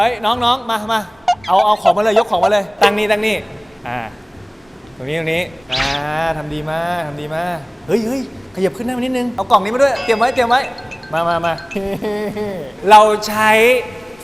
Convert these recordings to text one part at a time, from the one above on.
เอ้ยน้องน้องมามาเอาเอาของมาเลยยกของมาเลย ตั้งนี่ตั้งนี่อ่าตรงนี้ตรงนี้อ่าทำดีมากทำดีมากเฮ้ยเฮ้ยขยับขึ้นหน้ามานิดนึงเอากล่องนี้มาด้วยเตรียมไว้เตรียมไว้มามามาเราใช้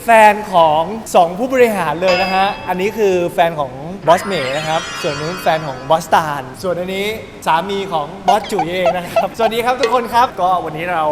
แฟนของสองผู้บริหารเลยนะฮะ อันนี้คือแฟนของบอสเมย์นะครับ ส่วนนู้นแฟนของบอสตานส่วนอันนี้สามีของบอสจุ๋ยเองนะครับ สวัสดีครับทุกคนครับ ก็วันนี้เรา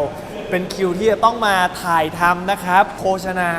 เป็นคิวที่จะต้องมาถ่ายทำนะครับ โฆษณา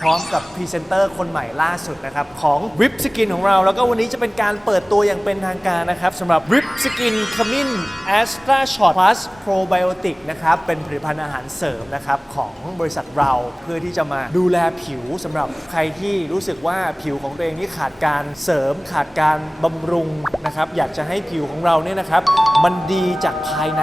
พร้อมกับพรีเซนเตอร์คนใหม่ล่าสุดนะครับ ของวิปสกินของเรา แล้วก็วันนี้จะเป็นการเปิดตัวอย่างเป็นทางการนะครับสำหรับวิปสกินขมิ้นแอสตราช็อตพลัสโปรไบโอติกนะครับ เป็นผลิตภัณฑ์อาหารเสริมนะครับ ของบริษัทเราเพื่อที่จะมาดูแลผิวสำหรับใครที่รู้สึกว่าผิวของตัวเองนี่ขาดการเสริมขาดการบำรุงนะครับอยากจะให้ผิวของเราเนี่ยนะครับมันดีจากภายใน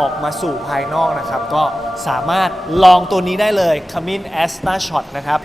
ออกมาสู่ภายนอกนะครับ ก็สามารถลองตัวนี้ได้เลยขมิ้นแอสตาช็อตนะครับ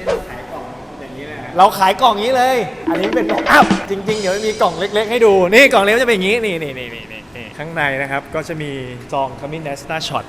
เราขายกล่องนี้เลย อันนี้เป็นอ้าวจริง ๆ เดี๋ยวมีกล่องเล็ก ๆ ให้ดู นี่กล่องเล็กจะเป็นอย่างนี้ นี่นี่นี่นี่นี่ข้างในนะครับ ก็จะมีซองคามินเนสตาช็อต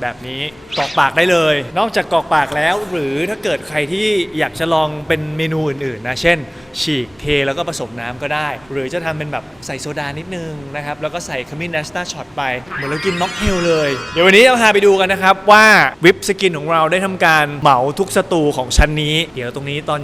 แบบนี้กรอกปากได้เลย นอกจากกรอกปากแล้ว หรือถ้าเกิดใครที่อยากจะลองเป็นเมนูอื่นๆนะ เช่น ฉีกเทแล้วก็ผสมน้ำก็ได้ หรือจะทำเป็นแบบใส่โซดานิดนึงนะครับ แล้วก็ใส่ขมิ้นแอสตาช็อตไปเหมือนเรากินม็อกเทลเลย เดี๋ยววันนี้เราพาไปดูกันนะครับ ว่าวิปสกินของเราได้ทำการเหมาทุกสตูของชั้นนี้ เดี๋ยวตรงนี้ตอน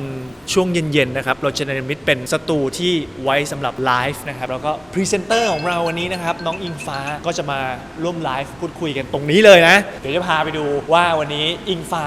ช่วงเย็นๆนะครับเราจะเนรมิตเป็นสตูที่ไว้สำหรับไลฟ์นะครับแล้วก็พรีเซนเตอร์ของเราวันนี้นะครับน้องอิงฟ้าก็จะมาร่วมไลฟ์พูดคุยกันตรงนี้เลยนะ เดี๋ยวจะพาไปดูว่าวันนี้อิงฟ้า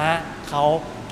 เขา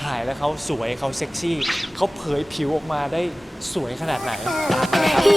ถ่ายแล้วเขาสวยเขาเซ็กซี่เขาเผยผิวออกมาได้สวยขนาดไหน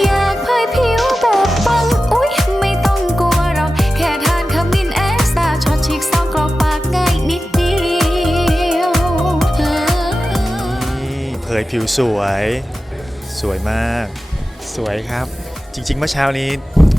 อยากเผยผิวแบบปัง อุ๊ย ไม่ต้องกลัวหรอก แค่ทานขมิ้นแอสตาช็อตชิกซองกรอกปากง่ายนิดเดียวนี่เผยผิวสวย สวยมาก สวยครับ จริงๆเมื่อเช้านี้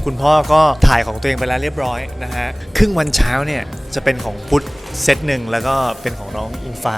คุณพ่อก็ถ่ายของตัวเองไปแล้วเรียบร้อยนะฮะ ครึ่งวันเช้าเนี่ยจะเป็นของพุทธ เซตหนึ่งแล้วก็เป็นของน้องอิงฟ้า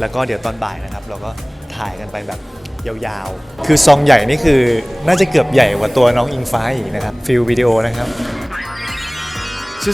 แล้วก็เดี๋ยวตอนบ่ายนะครับ เราก็ถ่ายกันไปแบบยาวๆ คือซองใหญ่นี่คือน่าจะเกือบใหญ่กว่าตัวน้องอิงฟ้าอีกนะครับฟิลวิดีโอนะครับ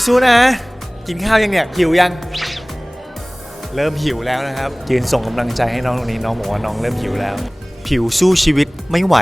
สู้ๆนะ กินข้าวยังเนี่ยหิวยัง เริ่มหิวแล้วนะครับ ยืนส่งกำลังใจให้น้องตรงนี้น้องบอกว่าน้องเริ่มหิวแล้ว ผิวสู้ชีวิตไม่ไหว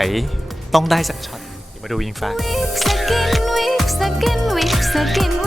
ต้องได้สักช็อตเดี๋ยวมาดูยิงฟ้าวิปสกินวิ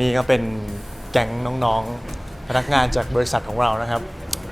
นี่ก็เป็นแก๊งน้องๆ พนักงานจากบริษัทของเรานะครับ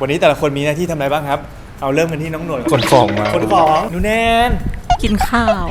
วันนี้แต่ละคนมีหน้าที่ทำอะไรบ้างครับ เอาเริ่มกันที่น้องหนวดขนของมา ขนของหนูแนน กินข้าว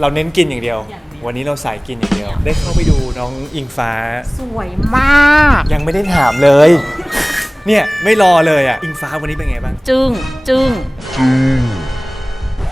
เราเน้นกินอย่างเดียว วันนี้เราสายกินอย่างเดียว ได้เข้าไปดูน้องอิงฟ้า สวยมาก ยังไม่ได้ถามเลย เนี่ยไม่รอเลยอะ อิงฟ้าวันนี้เป็นไงบ้าง จึ้งจึ้ง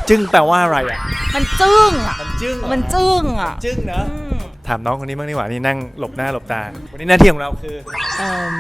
จึ้งแปลว่าอะไรอะ มันจึ้งอะ มันจึ้งเหรอมันจึ้งอะ จึ้งเนอะอืมถามน้องคนนี้บ้างดีกว่านี่นั่งหลบหน้าหลบตา วันนี้หน้าที่ของเราคือ เอิ่ม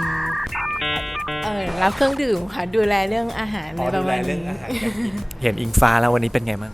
เออรับเครื่องดื่มค่ะดูแลเรื่องอาหารอ๋ในอปดูระแลมาณเรื่องนี้อาหารการกินเห็นอิงฟ้าแล้ววันนี้เป็นไงบ้าง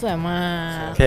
สวยมากโอเค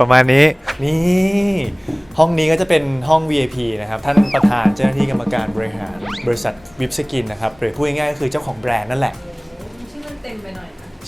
ประมาณนี้ นี่ ห้องนี้ก็จะเป็นห้อง VIP นะครับ ท่านประธานเจ้าหน้าที่กรรมการบริหาร บริษัทวิปสกินนะครับหรือพูดง่ายๆก็คือเจ้าของแบรนด์นั่นแหละ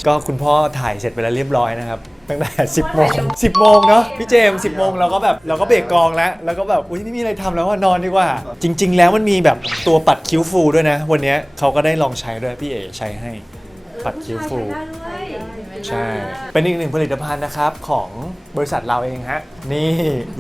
ก็คุณพ่อถ่ายเสร็จไปแล้วเรียบร้อยนะครับ ตั้งแต่ 10โมง10โมงเนาะพี่เจมส์10โมงเราก็แบบเราก็เบรกกองแล้ว แล้วก็แบบอุ้ยไม่มีอะไรทำแล้วว่านอนดีกว่า จริง ๆ แล้วมันมีแบบตัวปัดคิ้วฟูด้วยนะ วันเนี้ยเขาก็ได้ลองใช้ด้วยพี่เอ๋ใช้ให้ ปัดคิ้วฟู ใช่ เป็นอีกหนึ่งผลิตภัณฑ์นะครับของบริษัทเราเองฮะ นี่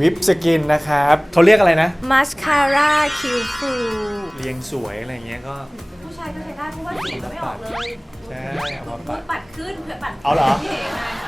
วิปสกินนะครับเขาเรียกอะไรนะมาสคาร่าคิวฟูเรียงสวยอะไรเงี้ยก็ ผู้ชายก็ใช้ได้เพราะว่าสีก็ไม่ออกเลยใช่เอามาปัด ปัดขึ้นเพื่อปัดเอาเหรอ พี่เอกนายปัดลงเฉย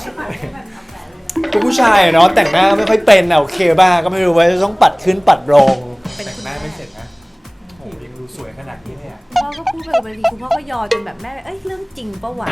เขามีแต่ให้ปัดให้มันทำแบบเลยเป็นผู้ชายอะเนาะแต่งหน้าไม่ค่อยเป็นอะโอเคบ้างก็ไม่รู้ว่าจะต้องปัดขึ้นปัดลงแต่งหน้าไม่เสร็จนะโอ้โหยังดูสวยขนาดนี้เนี่ยคุณพ่อก็พูดไปบางทีคุณพ่อก็ยอจนแบบแม่เอ้ยเรื่องจริงปะวะ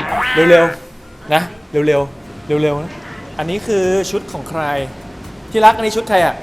เร็วๆนะเร็วๆเร็วๆนะอันนี้คือชุดของใคร ที่รักอันนี้ชุดใครอะ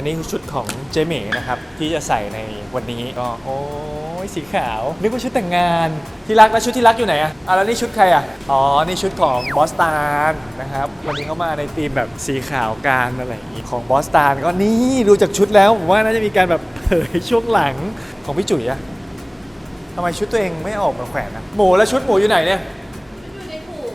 อันนี้คือชุดของเจเม่นะครับ ที่จะใส่ในวันนี้ก็โอ้ยสีขาวนึกว่าชุดแต่งงานที่รักแล้วชุดที่รักอยู่ไหนอะอะแล้วนี่ชุดใครอะอ๋อนี่ชุดของบอสตานนะครับวันนี้เขามาในธีมแบบสีขาวการอะไรอย่างงี้ของบอสตานก็นี่ดูจากชุดแล้วผมว่าน่าจะมีการแบบเผยช่วงหลังของพี่จุ๋ยอะทำไมชุดตัวเองไม่ออกมาแขวนอะหมูแล้วชุดหมูอยู่ไหนเนี่ย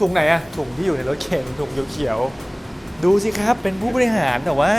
ถุงไหนอะถุงที่อยู่ในรถเข็นถุงเขียวๆดูสิครับเป็นผู้บริหารแต่ว่า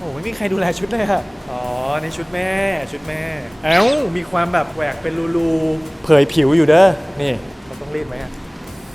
โอ้ไม่มีใครดูแลชุดเลยอะอ๋อ นี่ชุดแม่ ชุดแม่ เอ้า มีความแบบแหวกเป็นรูๆเผยผิวอยู่เด้อ นี่เราต้องรีดไหมอะ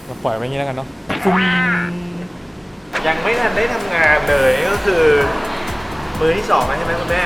เราปล่อยไว้อย่างนี้แล้วกันเนาะยังไม่ทันได้ทำงานเลยก็คือ มือที่สองแล้วใช่ไหมคุณแม่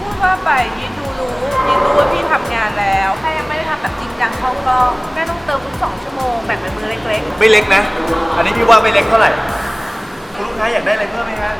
พูดว่าไปยินดูรู้ยินรู้ว่าพี่ทำงานแล้วถ้ายังไม่ได้ทำแบบจริงจังเข้ากล้องแม่ต้องเติมทุกสองชั่วโมงแบ่งเป็นมือเล็กไม่เล็กนะ อันนี้พี่ว่าไม่เล็กเท่าไหร่ คุณลูกค้าอยากได้อะไรเพิ่มไหมฮะ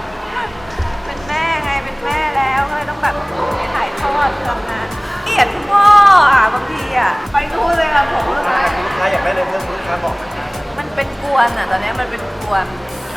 แล้วก็เลยต้องแบบถ่ายทอดทำงานเกลียดคุณพ่ออะบางทีอะไปดูนเลยค่ะผมเลยคุณลูกค้าอยากได้อะไรเพิ่มคุณลูกค้าบอกนะมันเป็นกวนอะตอนนี้มันเป็นกวน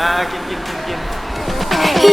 อ่ากินกินกินกิน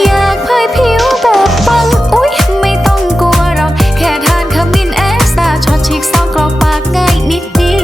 อยากเผยผิวแบบปัง อุ๊ย ไม่ต้องกลัวหรอก แค่ทานขมิ้นแอสตาช็อตชิกซองกรอกปากง่ายนิดเดี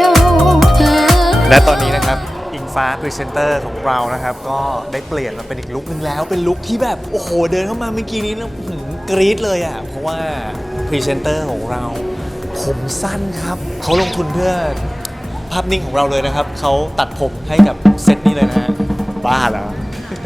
ยว และตอนนี้นะครับอิง ฟ้าพรีเซนเตอร์ของเรานะครับ ก็ได้เปลี่ยนมาเป็นอีกลุคนึงแล้ว เป็นลุคที่แบบ โอ้โห เดินเข้ามาเมื่อกี้นี้แล้วอื้อหือกรี๊ดเลยอะ เพราะว่าพรีเซนเตอร์ของเรา ผมสั้นครับ เขาลงทุนเพื่อภาพนิ่งของเราเลยนะครับ เขาตัดผมให้กับเซตนี้เลยนะฮะบ้าแล้ว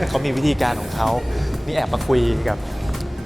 เขามีวิธีการของเขา นี่แอบมาคุยกับ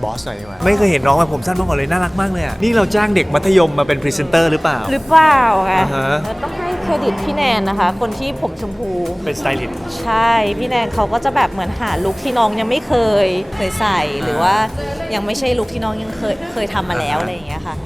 บอสหน่อยดีกว่าไม่เคยเห็นน้องแบบผมสั้นมาก่อนเลยน่ารักมากเลยอะนี่เราจ้างเด็กมัธยมมาเป็นพรีเซนเตอร์หรือเปล่าหรือเปล่าคะอ่าฮะแล้วต้องให้ เครดิตพี่แนนนะคะ คนที่ผมชมพู เป็นสไตลิสต์ ใช่ พี่แนนเขาก็จะแบบเหมือนหาลุคที่น้องยังไม่เคยเคยใส่หรือว่ายังไม่ใช่ลุคที่น้องยังเคยเคยทำมาแล้วอ่าฮะอะไรอย่างเงี้ยค่ะ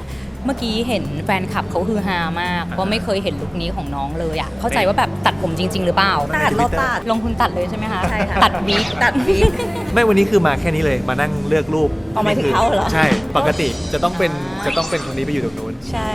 เมื่อกี้เห็นแฟนคลับเขาฮือฮามากว่าไม่เคยเห็นลุคนี้ของน้องเลยอะเข้าใจว่าแบบตัดผมจริง ๆ หรือเปล่า ตัดเราตัด ลงทุนตัดเลยใช่ไหมคะใช่ค่ะ ตัดวิกตัดวิก ไม่วันนี้คือมาแค่นี้เลยมานั่งเลือกรูปเอาหมายถึงเขาเหรอ ใช่ ปกติจะต้องเป็นจะต้องเป็นคนนี้ไปอยู่ตรงนู้น ใช่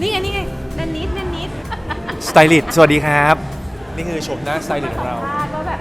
นี่ไงนี่ไงนันนิดนันนิด สไตลิสต์สวัสดีครับ นี่คือชมหน้าสไตลิสต์ของเรา ก็แบบ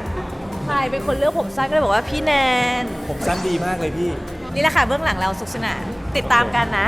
ใครเป็นคนเลือกผมสั้นก็เลยบอกว่าพี่แนน ผมสั้นดีมากเลยพี่ นี่แหละค่ะเบื้องหลังเราสุขสนานติดตามกันนะ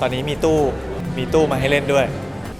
ตอนนี้มีตู้มีตู้มาให้เล่นด้วย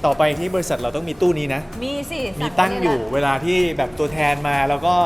ต่อไปที่บริษัทเราต้องมีตู้นี้นะ มีสิมีตั้งอยู่เวลาที่แบบตัวแทนมาแล้วก็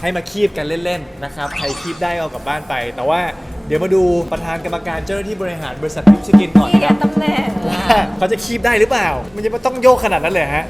ให้มาคีบกันเล่นๆนะครับใครคีบได้เอากลับบ้านไป แต่ว่า เดี๋ยวมาดูประธานกรรมการเจ้าหน้าที่บริหารบริษัทพิมสกินก่อนนี่คไงรับตำแหน่งว่าอะเขาจะคีบได้หรือเปล่า มันจะไม่ต้องโยกขนาดนั้นเลยฮะ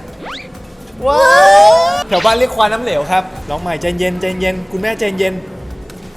ว้าวแถวบ้านเรียกควายน้ำเหลวครับน้องใหม่ใจเย็นใจเย็น คุณแม่ใจเย็น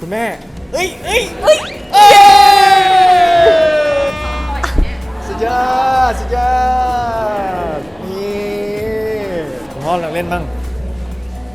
คุณแม่เอ้ยเอ้ยเอ้ยเอ้ยสุดยอดสุดยอดนี่คุณพ่อเราเล่นบ้าง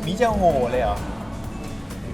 นี่จะโหเลยเหรอ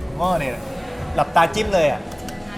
คุณพ่อเนี่ยหลับตาจิ้มเลยอะ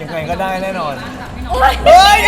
ยังไงก็ได้แน่นอนเฮ้ย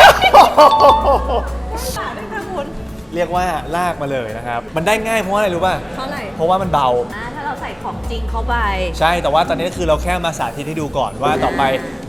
เรียกว่าลากมาเลยนะครับ มันได้ง่ายเพราะว่าอะไรรู้ป่ะเท่าไหร่เพราะว่ามันเบา อ่าถ้าเราใส่ของจริงเข้าไป ใช่ แต่ว่าตอนนี้คือเราแค่มาสาธิตให้ดูก่อนว่าต่อไป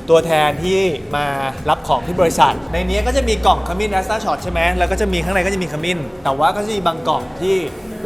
ตัวแทนที่มารับของที่บริษัท ในนี้ก็จะมีกล่องขมิ้นแอสตาช็อตใช่ไหมแล้วก็จะมีข้างในก็จะมีขมิ้น แต่ว่าก็จะมีบางกล่องที่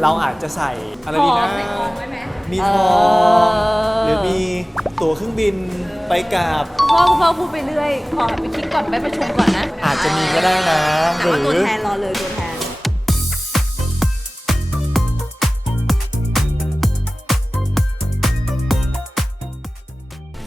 เราอาจจะใส่อะไรดีนะมีทองเออ หรือมีตั๋วเครื่องบิน ไปกลับพ่อคุณพ่อพูดไปเรื่อย ขอไปคิดก่อนไปประชุมก่อนนะอาจจะมีก็ได้นะแต่หว่ารืตัวอ แทนรอเลยตัวแทน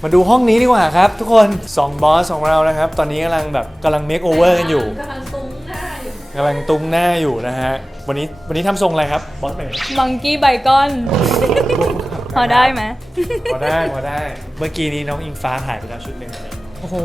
มาดูห้องนี้ดีกว่าครับ ทุกคน2บอสของเรานะครับ ตอนนี้กำลังแบบกำลังเมคโอเวอร์กันอยู่กำลังตุ้งหน้าอยู่กำลังตุ้งหน้าอยู่นะฮะ วันนี้วันนี้ทำทรงอะไรครับบอสไหนมังกี้ไบกอน พอได้ไหมพอได้พอได้ เมื่อกี้นี้น้องอิงฟ้าถ่ายไปแล้วชุดหนึ่งโอ้โห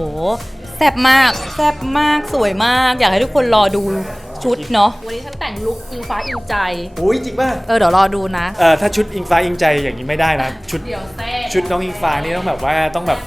แซ่บมากแซ่บมากสวยมาก อยากให้ทุกคนรอดูชุดเนาะวันนี้ฉันแต่งลุคอิงฟ้าอิงใจอุ้ยจริงป่ะเออเดี๋ยวรอดูนะเออถ้าชุดอิงฟ้าอิงใจอย่างนี้ไม่ได้นะชุดเดี๋ยวแซ่บชุดน้องอิงฟ้านี่ต้องแบบว่าต้องแบบ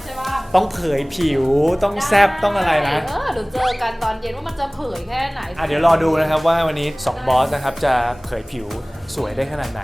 ต้องเผยผิวต้องแซบต้องอะไรนะเออเดี๋ยวเจอกันตอนเย็นว่ามันจะเผยแค่ไหนอะเดี๋ยวรอดูนะครับว่าวันนี้2บอสนะครับจะเผยผิวสวยได้ขนาดไหน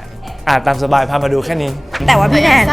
อะตามสบายพามาดูแค่นี้แต่ว่าพี่แนน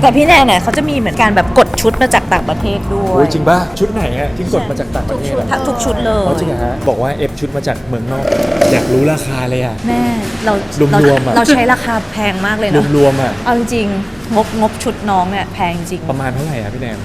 แต่พี่แนนเนี่ยเขาจะมีเหมือนการแบบกดชุดมาจากต่างประเทศด้วโอ้ยยจริงป่ะ ชุดไหนอะที่กดมาจากต่างประเทศอะทั้งทุกชุดเลอ๋อยจริงเหรอฮะ บอกว่าเอฟชุดมาจากเมืองนอก อยากรู้ราคาเลยอะ แม่เรารวมๆอะ เราใช้ราคาแพงมากเลยเนาะรวมๆอะเอาจริงๆงบงบชุดน้องเนี่ยแพงจริงประมาณเท่าไหร่อะพี่แนม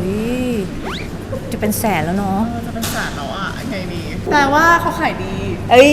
อุ๊ยจะเป็นแสนแล้วเนาะแต่ว่าเขาขายดี เอ้ย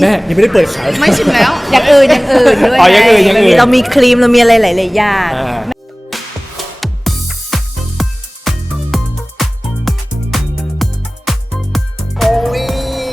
แม่ยังไม่ได้เปิดขาย ไม่ชิมแล้ว อย่างอื่นอย่างอื่นด้วยอ๋ออย่างอื่นอย่างอื่น เรามีครีมเรามีอะไรหลายๆอย่าง อ่าโอ้ย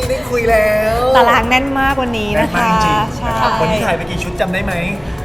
ได้คุยแล้วตารางแน่นมากวันนี้แน่นะนมากคะจริงๆใช่นะครับวันนี้ถ่ายไปกี่ชุดจำได้ไหม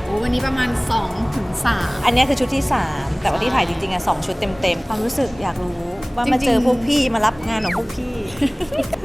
โอ้วันนี้ประมาณ2ถึง3อันเนี้ยคือชุดที่ 3 แต่ว่าที่ถ่ายจริงๆอะสองชุดเต็มๆ ความรู้สึกอยากรู้ ว่ามาจริงๆเจอพวกพี่มารับงานของพวกพี่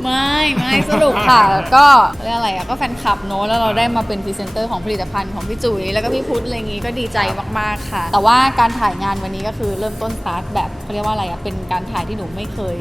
ไม่ไม่สรุปค่ะ ก็เรียกอะไรอะก็แฟนคลับเนอะแล้วเราได้มาเป็นพรีเซนเตอร์ของผลิตภัณฑ์ของพี่จุ๋ยแล้วก็พี่พุทธอะไรอย่างงี้ก็ดีใจมากๆค่ะ แต่ว่าการถ่ายงานวันนี้ก็คือเริ่มต้นสตาร์ทแบบเขาเรียกว่าอะไรอะเป็นการถ่ายที่หนูไม่เคย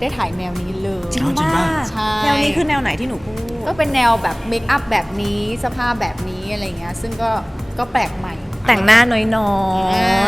ได้ถ่ายแนวนี้เลยจริงจริงป่ะป่ะใช่แนวนี้คือแนวไหนที่หนูพูดก็เป็นแนวแบบเมคอัพแบบนี้สภาพแบบนี้อะไรเงี้ยซึ่งก็ก็แปลกใหม่แต่งหน้าน้อ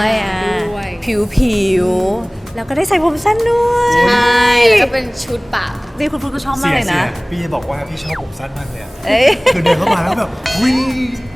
ยๆอะด้วยผิวๆ แล้วก็ได้ใส่ผมสั้นด้วยใช่แล้วก็เป็นชุดปะนี่คุณพูดก็ชอบมากเลยนะ พี่จะบอกว่าพี่ชอบผมสั้นมากเลยอะเอ้ย คือเดินเข้ามาแล้วแบบวิ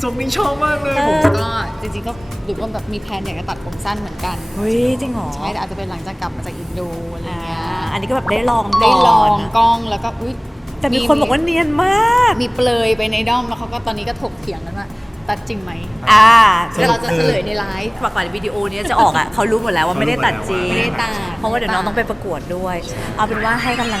ทรงนี้ชอบมากเลยผมก็จริงๆก็ดูว่าแบบมีแพลนอยากจะตัดผมสั้นเหมือนกันเฮ้ยจริงเหรอใช่แต่อาจจะเป็นหลังจากกลับมาจากอินโดอะไรอ่าเงี้ยอันนี้ก็แบบได้ลองได้ลองก่นกล้องแล้วก็อุ้ยแต่มีคนบอกว่าเนียนมาก มีเปลยไปในด้อมแล้วเขาก็ตอนนี้ก็ถกเถียงกันว่า ตัดจริงไหมอ่าเดี๋ยวเราจะเฉลยในไลฟ์ กว่าวิดีโอเนี้ยจะออกอะ เขารู้หมดแล้วว่าไม่ได้ตัดจริง ไม่ได้ตัดเพราะว่าเดี๋ยวน้องต้องไปประกวดด้วย เอาเป็นว่าให้กำลั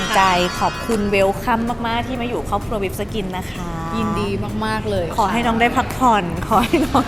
งใจขอบคุณเวลคัมมาก ๆ ที่มาอยู่ครอบครัววิบสกินนะคะ ยินดีมาก ๆ เลย ขอให้น้องได้พักผ่อน ขอให้น้อง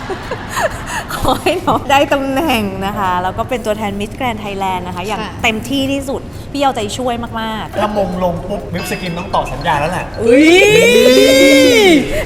ขอให้น้องได้ตำแหน่งนะคะ แล้วก็เป็นตัวแทนมิสแกรนไทยแลนด์นะคะ อย่างค่ะ เต็มที่ที่สุด พี่เอาใจช่วยมากถ้ามงลงปุ๊บมิปสกินต้องต่อสัญญาแล้วแหละๆอุ้ย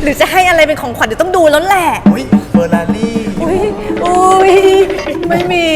หรือจะให้อะไรเป็นของขวัญเดี๋ยวต้องดูแล้วแหละอุ้ยเฟอร์รารี่อุ้ยอุ้ยไม่มี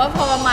ว่าพอไหม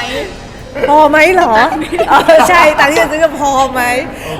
พอไหมเหรอเออใช่แต่ที่จะซื้อกับพอไหม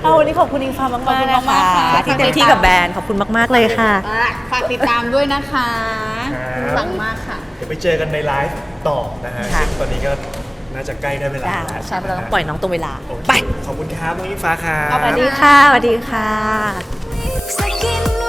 เอาวันนี้ขอบคุณอิงฟ้ามากขอบคุณๆนะมากคะๆค่ะ ที่เต็มที่กับแบรนด์ขอบคุณมาก ๆ เลยค่ะอะ ฝากติดตามด้วยนะคะสั่งมากค่ะ เดี๋ยวไปเจอกันในไลฟ์ต่อนะฮะค่ะ ซึ่งตอนนี้ก็น่าจะใกล้ได้เวลาได้แล้วใช่ไปแล้วปล่อยน้องตรงเวลา โอเคไป ขอบคุณครับน้องอิงฟ้าครับ สวัสดีค่ะสวัสดีค่ะ สกิน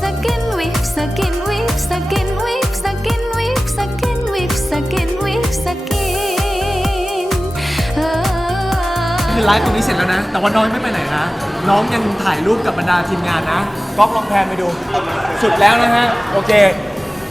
วิปสกินวิปสกินวิปสกินวิปสกินวิปสกินวิปสกินวิปสกินเออคือไลฟ์ตรงนี้เสร็จแล้วนะ แต่ว่าน้องยังไม่ไปไหนนะ น้องยังถ่ายรูปกับบรรดาทีมงานนะก๊อฟลองแพนไปดู สุดแล้วนะฮะ โอเค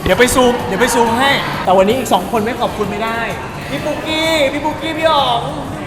เดี๋ยวไปซูม เดี๋ยวไปซูมให้ แต่วันนี้อีก 2 คนไม่ขอบคุณไม่ได้ พี่ปุ๊กกี้ พี่ปุ๊กกี้ พี่อ๋อง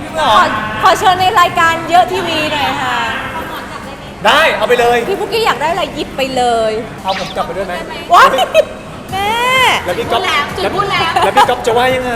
พี่อ๋ขออง ขอเชิญในรายการเยอะทีวีหน่อยค่ะ ได้เอาไปเลย พี่พุกกี้อยากได้อะไรหยิบไปเลยเอาผมกลับไปด้วยไหมว้ายแม่ แล้วพี่ก๊อฟจุดพูดแล้ว แล้วพี่ก๊อฟจะว่ายังไง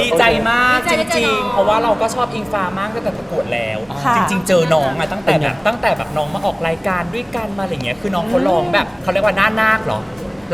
ดีใจมากดีจใจได้เจอริน้งองๆเพราะว่าเราก็ชอบอิงฟ้ามากตั้งแต่ประกวดแล้ว ค่ะจริง ๆ เจอน้องอะตั้งแต่เป็นไงแบบตั้งแต่แบบน้องมาออกรายการด้วยกันมาอะไรเงี้ยคือน้องเขาร้องแบบเขาเรียกว่าหน้านาคเหรอ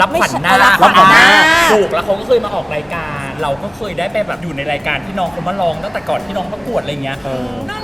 รับขวัญนาไม่ใช่ครับรับขวัญนาค ถูกแล้วเขาก็เคยมาออกรายการ เราก็เคยได้ไปแบบอยู่ในรายการที่น้องเขามาร้องตั้งแต่ก่อนที่น้องประกวดอะไรเงี้ยเออ น่ารัก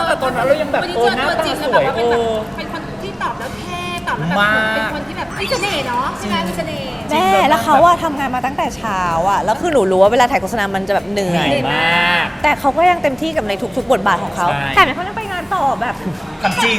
ตั้งแต่ตอนนั้นเรายังแบบเออหน้าตาสวยเออเป็นคนที่ตอบแล้วเท่ตอบแล้วมากเป็นคนที่แบบมีเสน่ห์เนาะใช่ไหมมีเสน่ห์ แม่แล้วเขาอะทำงานมาตั้งแต่เช้าอะแล้วคือหนูรู้ว่าเวลาถ่ายโฆษณา มันจะแบบเหนื่เหอยนื่อย มาก แต่เขาก็ยังเต็มที่กับในทุกๆ บทบาทของเขาใช่ แต่เขายังไปงานต่อแบบ ทำจริง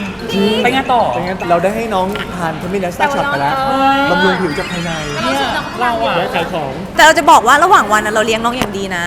ไปงานต่อเป็นงั้นเราได้ให้น้องทานคอมมินเนสต้าช็อตไปแล้วบำรุงผิวจากภายในเนี่ยเราอะและขายของ แต่เราจะบอกว่าระหว่างวันนะเราเลี้ยงน้องอย่างดีนะ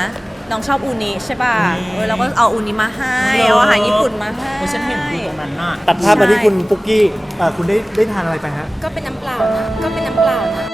น้องชอบอูนิใช่ป่ะเออเราก็เอาอูนิมาให้เอาอาหารญี่ปุ่นมาให้ โอ้ยฉันเห็นอยู่ตรงนั้นน่ะ ตัดภาพมาที่คุณปุ๊กกี้เอ่อคุณได้ได้ทานอะไรไปฮะ ก็เป็นน้ำเปล่านะ ก็เป็นน้ำเปล่านะ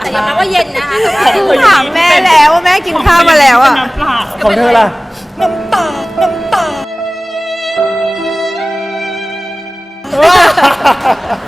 แต่ยอมรับว่าเย็นนะคะแต่ว่าถามแม่แล้วว่าแม่กินข้าวมาแล้วอะน้ำเปล่าของเธอล่ะ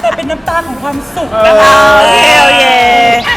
แต่เป็นน้ำตาของความสุขเอนะคะโอเคโอเค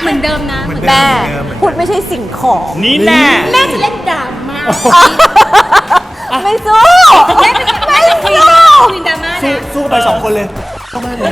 เหมือนเดิมนะเหมือนเดิแม่เหมือนเดิมเหมือนเดิมพูดไม่ใช่สิ่งของ นี่แน่ แม่จะเล่นดราม่าไม่สู้ไม่สู้คุยดราม่าสู้นะสู้ไปสองคนเลยเข้ามาเลย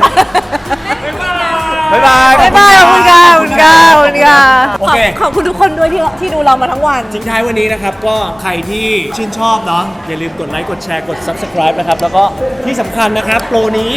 บ๊ายบาย บ๊ายบายขอบคุณค่ะขอบคุณค่ะขอบคุณค่ะโอเค ขอบคุณทุกคนด้วยที่ที่ดูเรามาทั้งวัน ทิ้งท้ายวันนี้นะครับ ก็ใครที่ชื่นชอบเนาะอย่าลืมกดไลค์ กดแชร์ กด Subscribe นะครับ แล้วก็ที่สำคัญนะครับ โปรนี้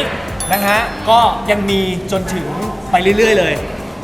นะฮะ ก็ยังมีจนถึงไปเรื่อย ๆ เลย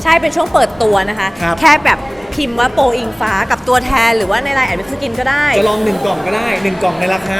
ใช่เป็นช่วงเปิดตัวนะคะ ครับ แค่แบบ พิมพ์ว่าโปรอิงฟ้ากับตัวแทน หรือว่าในไลน์แอดเว็บสกินก็ได้ จะลอง 1 กล่องก็ได้ 1 กล่องในราคา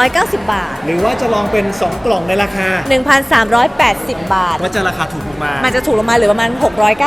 790 บาท หรือว่าจะลองเป็น 2 กล่องในราคา 1,380 บาทก็จะราคาถูกลงมา มันจะถูกลงมาเหลือประมาณ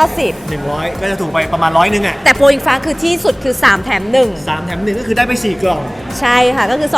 690 100 ก็จะถูกไปประมาณร้อยหนึ่งอะแต่โปรอิงฟ้าคือที่สุดคือ 3 แถมสามแถมหนึ่งก็คือได้ไป 4 กล่อง1ใช่ค่ะก็คือ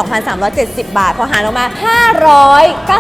2,370 บาท พอหารออกมา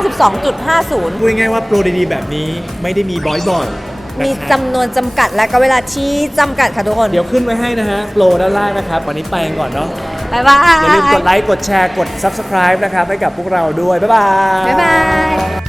592.50พูดง่ายๆว่าโปรดีๆแบบนี้ไม่ได้มีบ่อยๆ มีนะครับจำนวนจำกัดและก็เวลาที่จำกัดค่ะทุกคน เดี๋ยวขึ้นไว้ให้นะฮะโปรด้านล่างนะครับ วันนี้ไปกันก่อนเนาะ บ๊ายบาย อย่าลืมกดไลค์ กดแชร์ กด Subscribe นะครับ ให้กับพวกเราด้วย บ๊ายบาย บ๊ายบาย